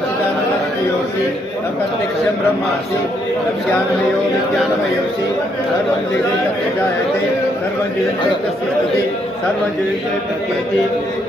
सच्चिदानन्दयोषि तत्प्रत्यक्षं ब्रह्मासि तस्यान्मयो विज्ञानमयोषि सर्वं जगति जायते सर्वं जगति तस्य सर्वं जगति प्रत्येति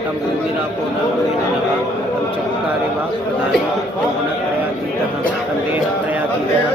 तं भूमिना पूर्णभूमिनः तं चत्वारि वा प्रदानि तं गुणत्रयातीतः तं देहत्रयातीतः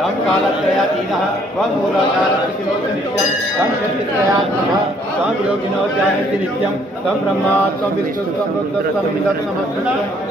तं कालत्रयातीतः त्वं मूलाकारस्य नित्यं तं शक्तित्रयात्मकः त्वं योगिनो जानति नित्यं तं ब्रह्मा त्वं विश्वस्तं रुद्रस्तं विदत्समस्तं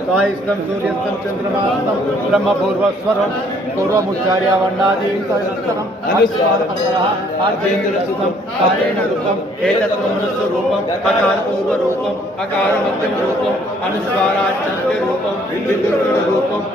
स्वायस्तं सूर्यस्तं चन्द्रमास्तं ब्रह्मपूर्वस्वरं पूर्वमुच्चार्य वर्णादीं सहस्रम् अनुस्वारपरः अर्धेन्द्रसुतं कालेन रूपम् एतत्त्वमनुस्वरूपम् अकारपूर्वरूपम् अकारमध्यमरूपम् अनुस्वाराच्यन्त्यरूपं विद्युद्रूपम्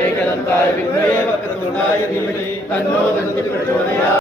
ఏకదంతాయ విద్మయే వక్రతుండాయ ధీమహి. తన్నో